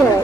Okay,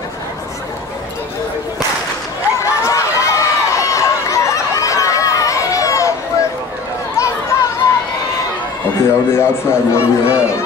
on the outside, what do we have?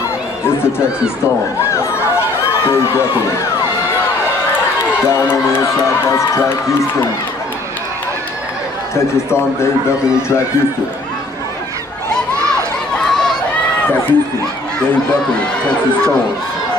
It's the Texas Storm. Dave Beckham. Down on the inside, that's Track Houston. Texas Storm, Dave Beckham, Track Houston. Track Houston, Dave Beckham, Texas Storm.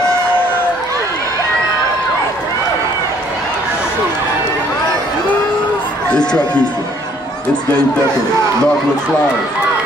It's Track Houston. It's Dave Bethany, Northwood Flyers.